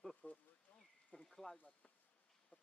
ខ្លាចបាត់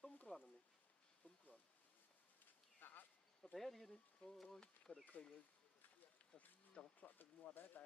ទុំគ្រាន់នេះទុំគ្រាន់ តាអត់ ក៏ទេនេះនេះអូយក៏đượcឃើញយើងចង់ឆ្លក់ទឹកមាត់ដែរតែ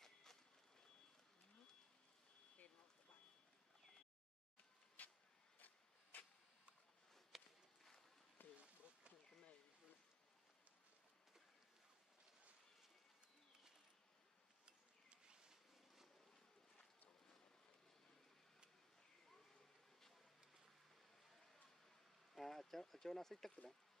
ああちゃお茶をなすいたくない？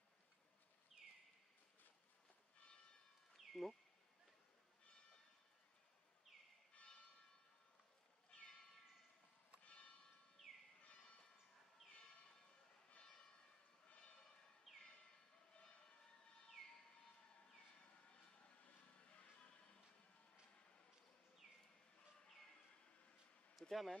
Từ té men?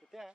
Từ té hả?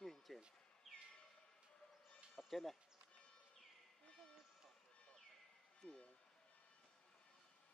Nhìn trên Học trên này. Nhiều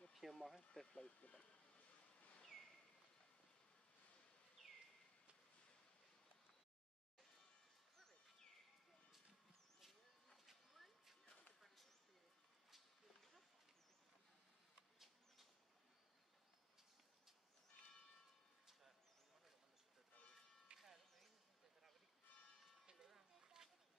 Nó phía mỏi hết, tuyệt vời như vậy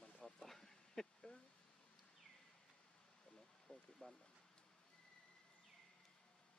มันทอดต่อกันนะพวกที่บ้านแบบ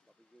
บาร์บีคิ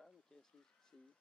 drive in case you see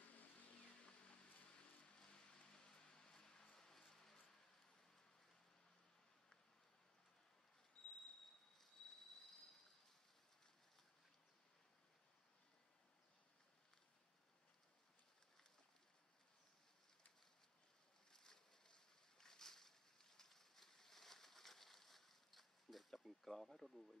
ចាប់ក្រងហើយរត់មកវិញ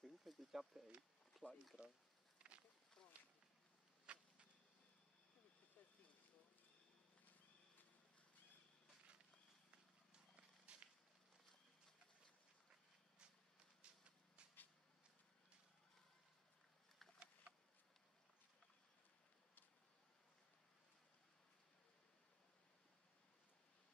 គឺគេទៅចាប់ទៅអីខ្លាចក្រង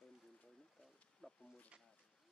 M400 នេះដល់16ដុល្លារអូ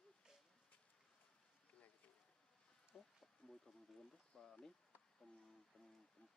មួយកំ9បាទនេះ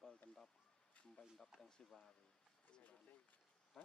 7ដល់10 8 10ទាំងសេវាវិញសេវានេះហ៎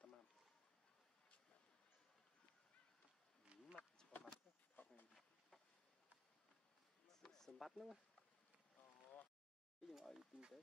តាម mặt của mặt sầm bắt nữa cái dùng ở kinh tế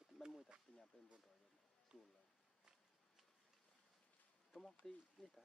cái bánh mùi thật thì nhà bên buồn rồi chuồn là Kamonti nita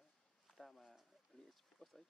tama AliExpress ay.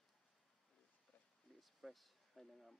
AliExpress hay nang um,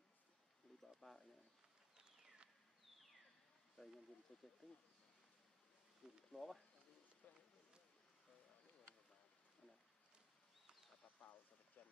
Alibaba ay nang. Đây nhân dùng cho chết tính. Dùng nó ba. Nè. Apa pau cho chân.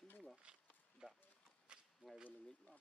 Đúng không? Đã. Ngày vừa là nghĩ lắm.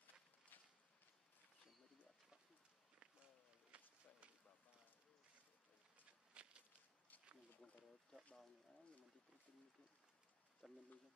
150.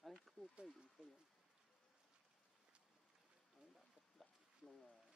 Ấy khu cây gì cây ấy. Ấy đã bắt đặt nhưng mà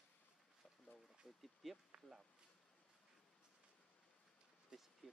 bắt đầu là tôi tiếp tiếp làm tiếp tiếp.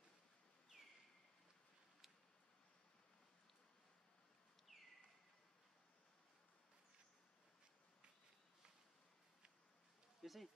Chứ gì?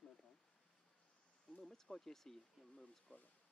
Mà đó. Mơ mất coi chế sẻ, mơ mất coi lại.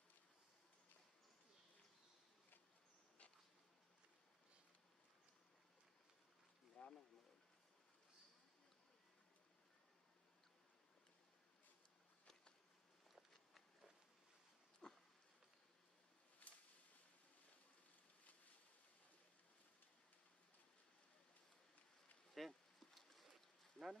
Nó nó.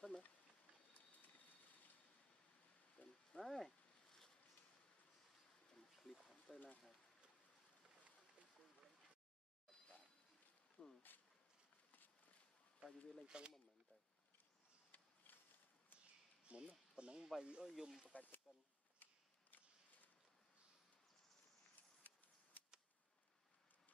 Sắp nữa. Trên. Đây. Clip không tới là hả? Ừ. តែយវាលេងទៅមិនមែនទៅមុនប៉ុណ្ណឹង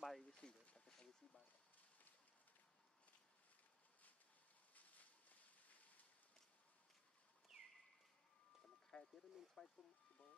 by besi tu, tak kata besi by. Kalau kaya dia tu main fight pun sebab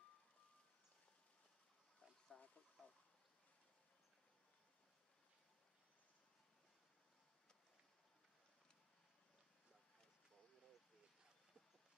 tak sah tu tau.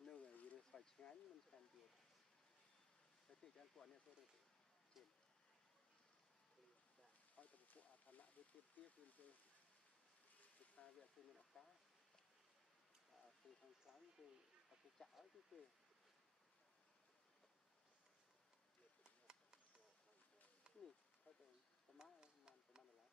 เหนื่อยวิธีใส่ช้างมันแทนเดียแต่ที่อาจารย์ก่อนเนี่ยตัวเรื่อง ទៀតទៀតយើងទៅសិក្សាវាគឺមានឱកាសតែគឺខាងខ្លាំងគឺអត់ទៅចាក់ហើយគឺគេនេះគាត់ទៅប្រមាណប្រមាណប្រមាណដុល្លារ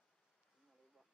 ហ្នឹងរបស់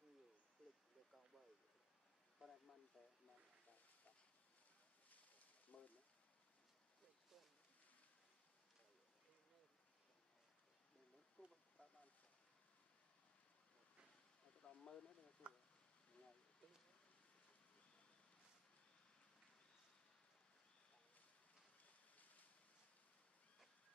គឺផ្លិចលើកង់3គាត់តែមិនតែមិនតែ10000ណា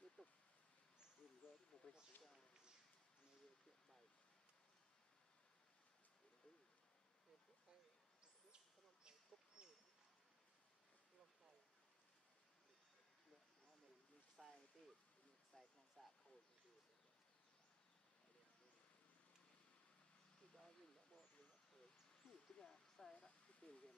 tiếp tục. Giờ ra một គឺទុ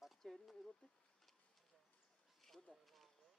bắt trên những rút tích rút đây đấy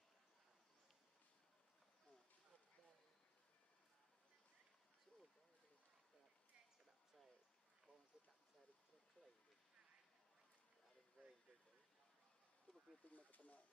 cái bậc tinh mà cái nào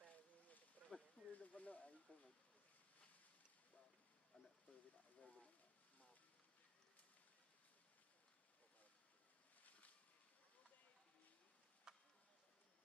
xe như một cái trâu như anh không phải anh đã từ cái đạo về mình mà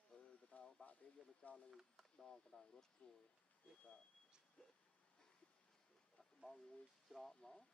ừ cái tao bạn thế giờ mà cho nó đo cái đằng rốt rồi để cả đặt bao nhiêu trọ nó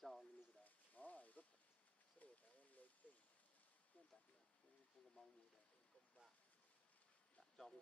cho nó như vậy đó rồi rất sửa cái lấy tỉnh nên đặt là không có bao nhiêu đấy công bạc đặt trong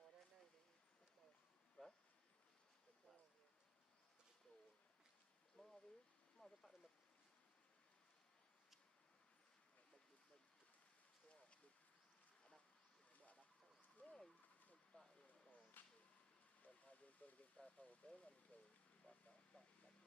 ពេលយើងប្រើហូបទៅមិនចូលបាត់ដល់បាត់ដល់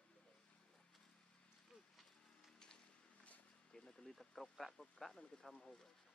គេនៅទៅលីតក្រកប្រាក់គ្រប់ប្រាក់នឹងគេធ្វើហូបហ្នឹង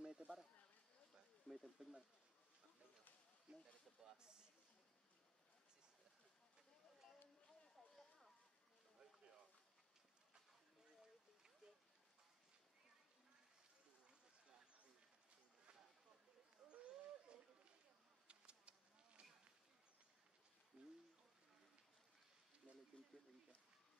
meter para. meter pun. Dari sebelas.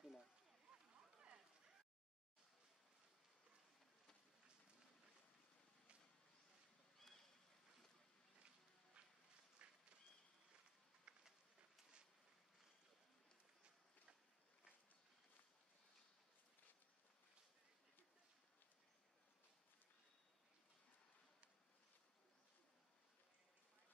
Hmm.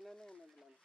لا لا لا لا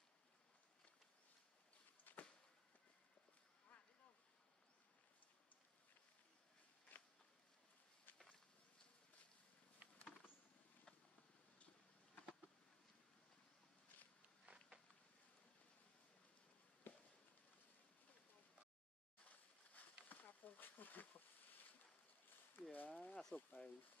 also fine.